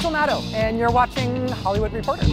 Rachel Maddow, and you're watching Hollywood Reporter.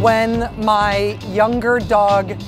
When my younger dog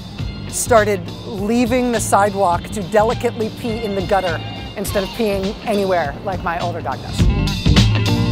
started leaving the sidewalk to delicately pee in the gutter instead of peeing anywhere like my older dog does.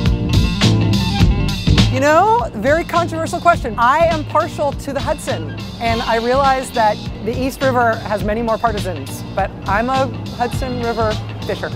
Know, very controversial question. I am partial to the Hudson, and I realize that the East River has many more partisans, but I'm a Hudson River fisher.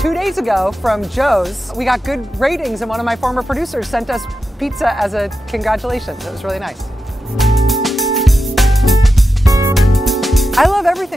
Two days ago from Joe's, we got good ratings, and one of my former producers sent us pizza as a congratulations. It was really nice.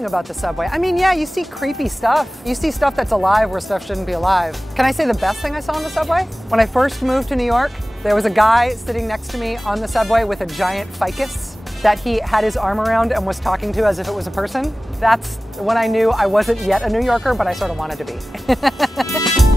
About the subway. I mean, yeah, you see creepy stuff. You see stuff that's alive where stuff shouldn't be alive. Can I say the best thing I saw on the subway? When I first moved to New York, there was a guy sitting next to me on the subway with a giant ficus that he had his arm around and was talking to as if it was a person. That's when I knew I wasn't yet a New Yorker, but I sort of wanted to be.